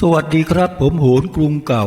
สวัสดีครับ ผมโหนกรุงเก่า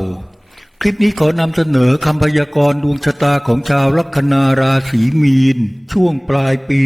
คลิปนี้ขอนำเสนอคำพยากรณ์ดวงชะตาของชาวลัคนาราศีมีน ช่วงปลายปี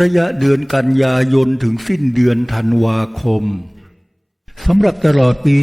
ระยะเดือนกันยายนถึงสิ้นเดือนธันวาคมสำหรับตลอดปี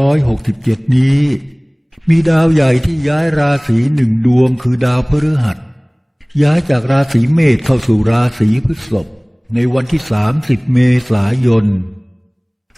2567 นี้ มีดาวใหญ่ที่ย้ายราศีหนึ่งดวงคือดาวพฤหัส ย้ายจากราศีเมษเข้าสู่ราศีพฤษภในวันที่ 30 เมษายน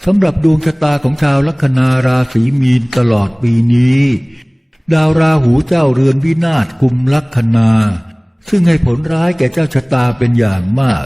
สำหรับดวงชะตาของชาวลัคนาราศีมีนตลอดปีนี้ ดาวราหูเจ้าเรือนวินาศกุมลัคนา ซึ่งให้ผลร้ายแก่เจ้าชะตาเป็นอย่างมาก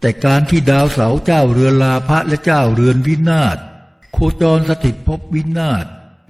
แต่การที่ดาวเสาร์เจ้าเรือนลาภะและเจ้าเรือนวินาศโคจรสถิตภพวินาศ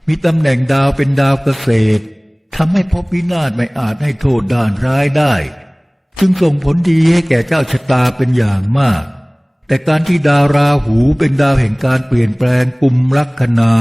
มีตำแหน่งดาวเป็นดาวเกษตรทำให้ภพวินาศไม่อาจให้โทษด้านร้ายได้ จึงส่งผลดีให้แก่เจ้าชะตาเป็นอย่างมาก แต่การที่ดาวราหูเป็นดาวแห่งการเปลี่ยนแปลงปุ่มลัคนา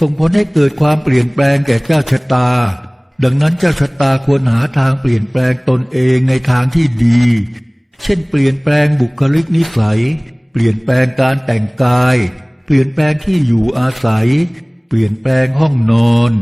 ส่งผลให้เกิดความเปลี่ยนแปลงแก่เจ้าชะตา ดังนั้นเจ้าชะตาควรหาทางเปลี่ยนแปลงตนเองในทางที่ดี เช่น เปลี่ยนแปลงบุคลิกนิสัย เปลี่ยนแปลงการแต่งกาย เปลี่ยนแปลงที่อยู่อาศัย เปลี่ยนแปลงห้องนอน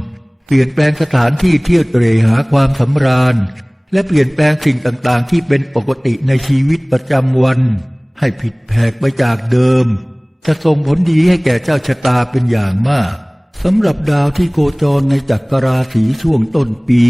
เปลี่ยนแปลงสถานที่เที่ยวเตรหาความสำราญ และเปลี่ยนแปลงสิ่งต่างๆ ที่เป็นปกติในชีวิตประจำวัน ให้ผิดแผกไปจากเดิม จะส่งผลดีให้แก่เจ้าชะตาเป็นอย่างมากสำหรับดาวที่โคจรในจักรราศีช่วงต้นปี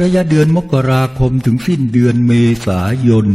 ระยะเดือนมกราคมถึงสิ้นเดือนเมษายน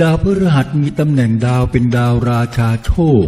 ดาวพฤหัสมีตำแหน่งดาวเป็นดาวราชาโชค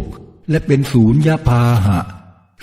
และเป็นศูนย์ยพาหะ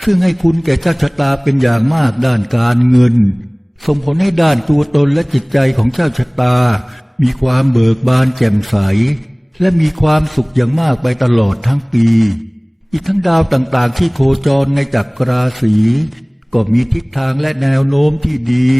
ซึ่งให้คุณแก่เจ้าชะตาเป็นอย่างมากด้านการเงินส่งผลให้ด้านตัวตนและจิตใจของเจ้าชะตา มีความเบิกบานแจ่มใส และมีความสุขอย่างมากไปตลอดทั้งปี อีกทั้งดาวต่างๆ ที่โคจรในจักรราศีก็มีทิศทางและแนวโน้มที่ดี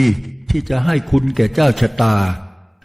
ที่จะให้คุณแก่เจ้าชะตา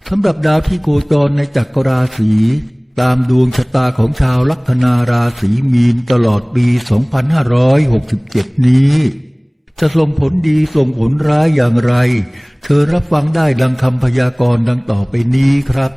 สำหรับดาวที่โคจรในจักรราศีตามดวงชะตาของชาวลัคนาราศีมีนตลอดปี 2567 นี้ จะส่งผลดีส่งผลร้ายอย่างไรเชิญรับฟังได้ดังคำพยากรณ์ดังต่อไปนี้ครับ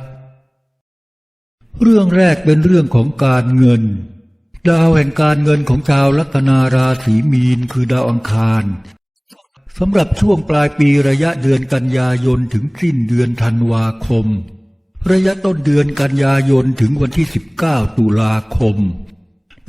เรื่องแรกเป็นเรื่องของการเงิน ดาวแห่งการเงินของชาวลัคนาราศีมีนคือดาวอังคารสำหรับช่วงปลายปีระยะเดือนกันยายนถึงสิ้นเดือนธันวาคม ระยะต้นเดือนกันยายนถึงวันที่ 19 ตุลาคม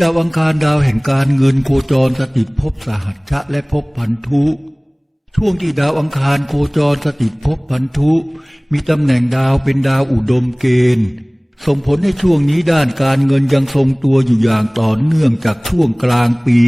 ดาวอังคารดาวแห่งการเงินโคจรสถิตภพสหัชชะและภพพันธุ ช่วงที่ดาวอังคารโคจรสถิตภพพันธุ มีตำแหน่งดาวเป็นดาวอุดมเกณฑ์ ส่งผลให้ช่วงนี้ด้านการเงินยังทรงตัวอยู่อย่างต่อเนื่องจากช่วงกลางปี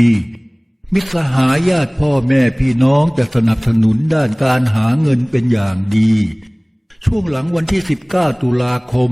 มิตรสหายญาติพ่อแม่พี่น้องจะสนับสนุนด้านการหาเงินเป็นอย่างดี ช่วงหลังวันที่ 19 ตุลาคม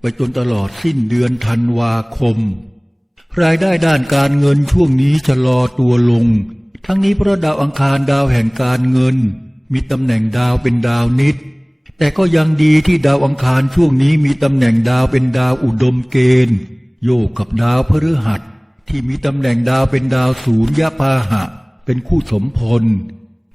ไปจนตลอดสิ้นเดือนธันวาคม รายได้ด้านการเงินช่วงนี้ชะลอตัวลง ทั้งนี้เพราะดาวอังคารดาวแห่งการเงิน มีตำแหน่งดาวเป็นดาวนิด แต่ก็ยังดีที่ดาวอังคารช่วงนี้มีตำแหน่งดาวเป็นดาวอุดมเกณฑ์ โยกกับดาวพฤหัส ที่มีตำแหน่งดาวเป็นดาวศูนย์ยพาหะ เป็นคู่สมพล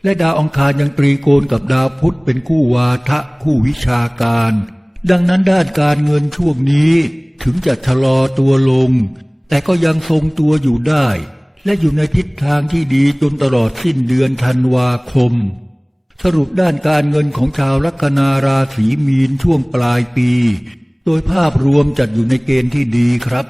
และดาวอังคารยังตรีโกณกับดาวพุธเป็นคู่วาทะคู่วิชาการ ดังนั้นด้านการเงินช่วงนี้ถึงจะชะลอตัวลง แต่ก็ยังทรงตัวอยู่ได้ และอยู่ในทิศทางที่ดีจนตลอดสิ้นเดือนธันวาคม สรุปด้านการเงินของชาวลัคนาราศีมีนช่วงปลายปี โดยภาพรวมจัดอยู่ในเกณฑ์ที่ดีครับ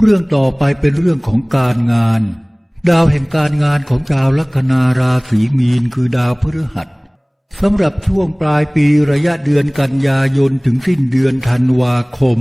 เรื่องต่อไปเป็นเรื่องของการงาน ดาวแห่งการงานของชาวลัคนาราศีมีนคือดาวพฤหัสสำหรับช่วงปลายปีระยะเดือนกันยายนถึงสิ้นเดือนธันวาคม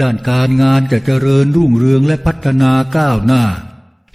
ด้านการงานจะเจริญรุ่งเรืองและพัฒนาก้าวหน้า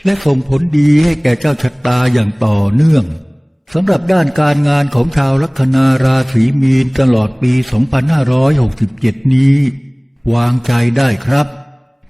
และส่งผลดีให้แก่เจ้าชะตาอย่างต่อเนื่อง สำหรับด้านการงานของชาวลัคนาราศีมีนตลอดปี 2567 นี้ วางใจได้ครับ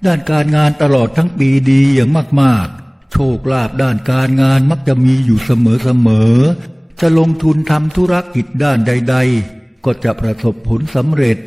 ด้านการงานตลอดทั้งปีดีอย่างมากๆ โชคลาภด้านการงานมักจะมีอยู่เสมอๆ จะลงทุนทำธุรกิจด้านใด ๆ ก็จะประสบผลสำเร็จ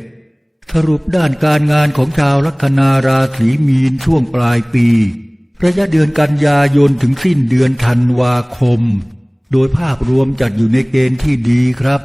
สรุปด้านการงานของชาวลัคนาราศีมีนช่วงปลายปี ระยะเดือนกันยายนถึงสิ้นเดือนธันวาคม โดยภาพรวมจัดอยู่ในเกณฑ์ที่ดีครับ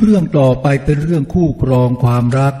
เรื่องต่อไปเป็นเรื่องคู่ครองความรัก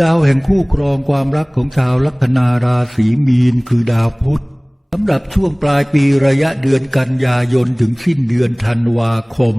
ดาวแห่งคู่ครองความรักของชาวลัคนาราศีมีนคือดาวพุธสำหรับช่วงปลายปีระยะเดือนกันยายนถึงสิ้นเดือนธันวาคม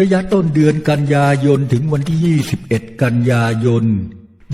ระยะต้นเดือนกันยายนถึงวันที่ 21 กันยายน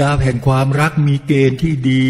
ดาวแห่งความรักมีเกณฑ์ที่ดี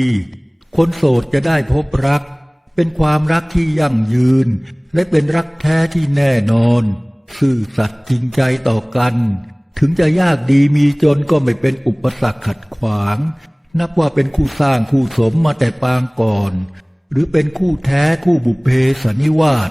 คนโสดจะได้พบรัก เป็นความรักที่ยั่งยืน และเป็นรักแท้ที่แน่นอน ซื่อสัตย์จริงใจต่อกัน ถึงจะยากดีมีจนก็ไม่เป็นอุปสรรคขัดขวาง นับว่าเป็นคู่สร้างคู่สมมาแต่ปางก่อน หรือเป็นคู่แท้คู่บุพเพสันนิวาส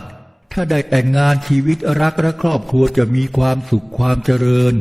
ถ้าได้แต่งงานชีวิตรักและครอบครัวจะมีความสุขความเจริญ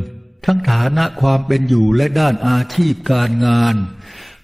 ทั้งฐานะความเป็นอยู่และด้านอาชีพการงาน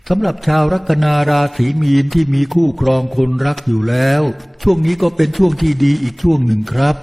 สำหรับชาวลัคนาราศีมีนที่มีคู่ครองคนรักอยู่แล้ว ช่วงนี้ก็เป็นช่วงที่ดีอีกช่วงหนึ่งครับ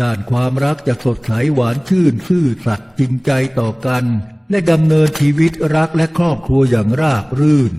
ด้านความรักจะสดใสหวานชื่นซื่อสัตย์จริงใจต่อกัน และดำเนินชีวิตรักและครอบครัวอย่างราบรื่น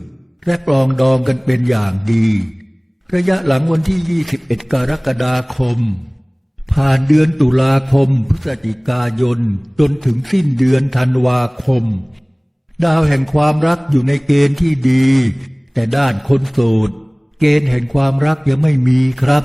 และปรองดองกันเป็นอย่างดี ระยะหลังวันที่ 21 กรกฎาคม ผ่านเดือนตุลาคม พฤศจิกายน จนถึงสิ้นเดือนธันวาคม ดาวแห่งความรักอยู่ในเกณฑ์ที่ดี แต่ด้านคนโสดเกณฑ์แห่งความรักยังไม่มีครับ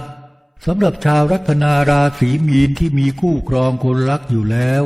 สำหรับชาวลัคนาราศีมีนที่มีคู่ครองคนรักอยู่แล้ว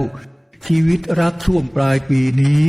ชีวิตรักช่วงปลายปีนี้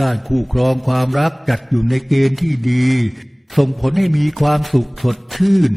ด้านคู่ครองความรักจัดอยู่ในเกณฑ์ที่ดี ส่งผลให้มีความสุขสดชื่น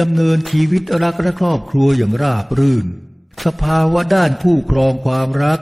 ดำเนินชีวิตรักและครอบครัวอย่างราบรื่น สภาวะด้านคู่ครองความรัก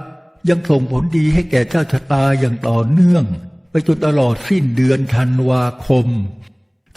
ยังส่งผลดีให้แก่เจ้าชะตาอย่างต่อเนื่อง ไปจนตลอดสิ้นเดือนธันวาคม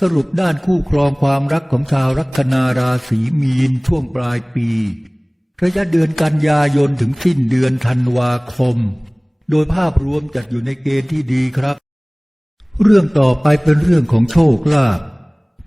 สรุปด้านคู่ครองความรักของชาวลัคนาราศีมีนช่วงปลายปี ระยะเดือนกันยายนถึงสิ้นเดือนธันวาคม โดยภาพรวมจัดอยู่ในเกณฑ์ที่ดีครับ เรื่องต่อไปเป็นเรื่องของโชคลาภ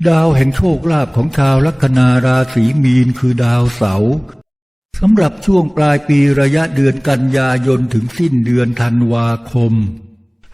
ดาวแห่งโชคลาภของชาวลัคนาราศีมีนคือดาวเสาร์ สำหรับช่วงปลายปีระยะเดือนกันยายนถึงสิ้นเดือนธันวาคม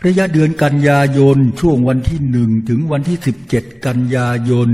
ระยะเดือนกันยายนช่วงวันที่หนึ่งถึงวันที่สิบเจ็ดกันยายน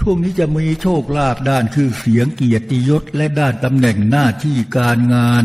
ช่วงนี้จะมีโชคลาภด้านคือเสียงเกียรติยศและด้านตำแหน่งหน้าที่การงาน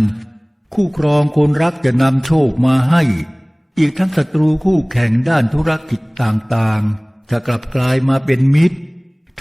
คู่ครองคนรักจะนำโชคมาให้ อีกทั้งศัตรูคู่แข่งด้านธุรกิจต่างๆ จะกลับกลายมาเป็นมิตร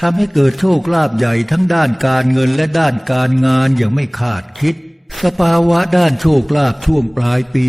ทำให้เกิดโชคลาภใหญ่ทั้งด้านการเงินและด้านการงานอย่างไม่คาดคิด สภาวะด้านโชคลาภช่วงปลายปี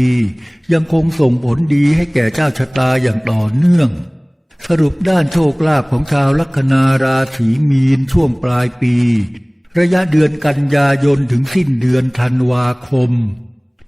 ยังคงส่งผลดีให้แก่เจ้าชะตาอย่างต่อเนื่อง สรุปด้านโชคลาภของชาวลัคนาราศีมีนช่วงปลายปี ระยะเดือนกันยายนถึงสิ้นเดือนธันวาคม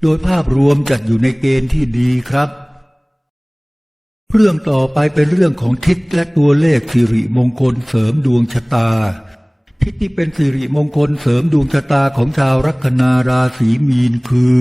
โดยภาพรวมจัดอยู่ในเกณฑ์ที่ดีครับ เรื่องต่อไปเป็นเรื่องของทิศและตัวเลขสิริมงคลเสริมดวงชะตา ทิศที่เป็นสิริมงคลเสริมดวงชะตาของชาวลัคนาราศีมีนคือ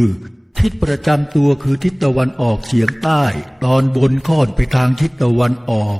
ทิศประจำตัวคือทิศตะวันออกเฉียงใต้ ตอนบนค่อนไปทางทิศตะวันออก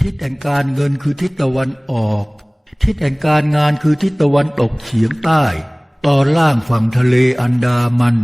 ทิศแห่งการเงินคือทิศตะวันออก ทิศแห่งการงานคือทิศตะวันตกเฉียงใต้ ตอนล่างฝั่งทะเลอันดามัน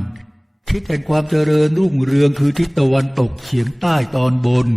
ทิศแห่งความเจริญรุ่งเรืองคือทิศตะวันตกเฉียงใต้ตอนบน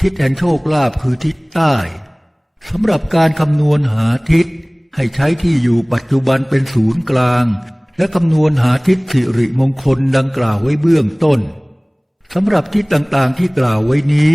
ทิศแห่งโชคลาภคือทิศใต้สำหรับการคำนวณหาทิศ ให้ใช้ที่อยู่ปัจจุบันเป็นศูนย์กลาง และคำนวณหาทิศสิริมงคลดังกล่าวไว้เบื้องต้นสำหรับทิศต่างๆที่กล่าวไว้นี้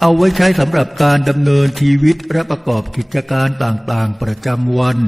เอาไว้ใช้สำหรับการดำเนินชีวิตและประกอบกิจการต่างๆประจำวัน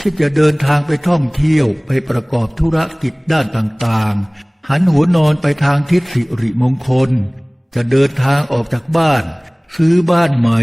ที่จะเดินทางไปท่องเที่ยวไปประกอบธุรกิจด้านต่างๆ หันหัวนอนไปทางทิศสิริมงคล จะเดินทางออกจากบ้าน ซื้อบ้านใหม่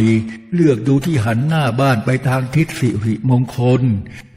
เลือกดูที่หันหน้าบ้านไปทางทิศสิริมงคล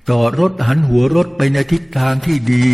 จอดรถหันหัวรถไปในทิศทางที่ดี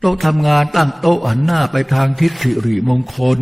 โต๊ะทำงานตั้งโต๊ะหันหน้าไปทางทิศสิริมงคล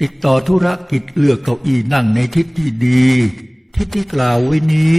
ติดต่อธุรกิจเลือกเก้าอี้นั่งในทิศที่ดี ทิศที่กล่าวไว้นี้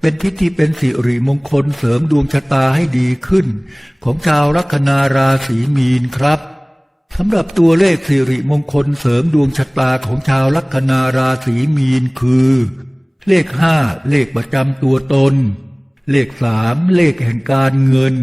เป็นทิศที่เป็นสิริมงคลเสริมดวงชะตาให้ดีขึ้น ของชาวลัคนาราศีมีนครับ สำหรับตัวเลขสิริมงคลเสริมดวงชะตาของชาวลัคนาราศีมีนคือ เลขห้าเลขประจำตัวตน เลขสามเลขแห่งการเงิน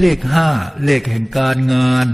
เลขห้าเลขแห่งการงาน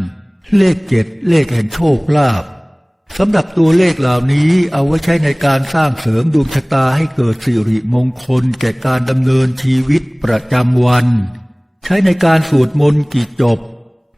เลขเจ็ดเลขแห่งโชคลาภสำหรับตัวเลขเหล่านี้เอาไว้ใช้ในการสร้างเสริมดวงชะตาให้เกิดสิริมงคลแก่การดำเนินชีวิตประจำวัน ใช้ในการสวดมนต์กี่จบ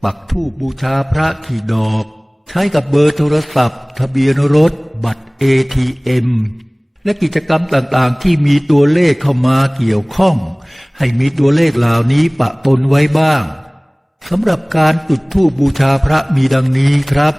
ปักธูปบูชาพระกี่ดอก ใช้กับเบอร์โทรศัพท์ ทะเบียนรถ บัตร ATM และกิจกรรมต่างๆ ที่มีตัวเลขเข้ามาเกี่ยวข้อง ให้มีตัวเลขเหล่านี้ปะปนไว้บ้างสำหรับการจุดธูปบูชาพระมีดังนี้ครับ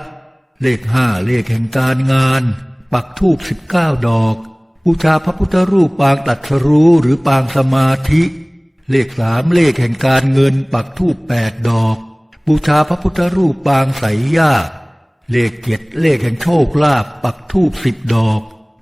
เลขห้าเลขแห่งการงาน ปักธูปสิบเก้าดอก บูชาพระพุทธรูปปางตัดสรู้หรือปางสมาธิ เลขสามเลขแห่งการเงินปักธูปแปดดอก บูชาพระพุทธรูปปางใสญาติเลขเจ็ดเลขแห่งโชคลาภปักธูปสิบดอก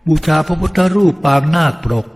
บูชาพระพุทธรูปปางนาคปรก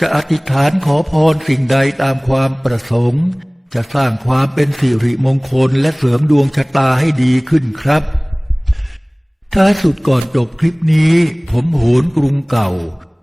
จะอธิษฐานขอพรสิ่งใดตามความประสงค์ จะสร้างความเป็นสิริมงคลและเสริมดวงชะตาให้ดีขึ้นครับท้ายสุดก่อนจบคลิปนี้ ผมโหนกรุงเก่า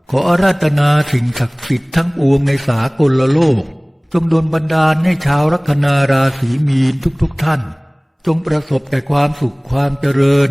ขออาราธนาสิ่งศักดิ์สิทธิ์ทั้งปวงในสากลโลก จงดลบันดาลให้ชาวลัคนาราศีมีนทุกๆทท่าน จงประสบแต่ความสุขความเจริญ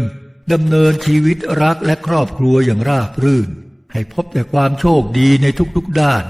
ดำเนินชีวิตรักและครอบครัวอย่างราบรื่น ให้พบแต่ความโชคดีในทุกๆด้าน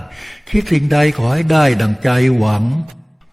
คิดสิ่งใดขอให้ได้ดังใจหวัง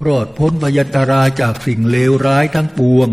รอดพ้นพยันตรายจากสิ่งเลวร้ายทั้งปวง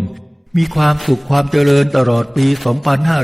มีความสุขความเจริญตลอดปี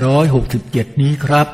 2567 นี้ครับ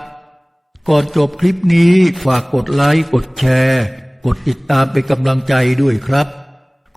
ก่อนจบคลิปนี้ฝากกดไลค์กดแชร์ กดติดตามเป็นกำลังใจด้วยครับ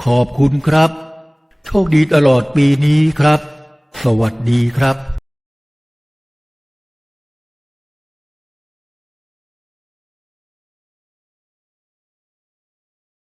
ขอบคุณครับ โชคดีตลอดปีนี้ครับ สวัสดีครับ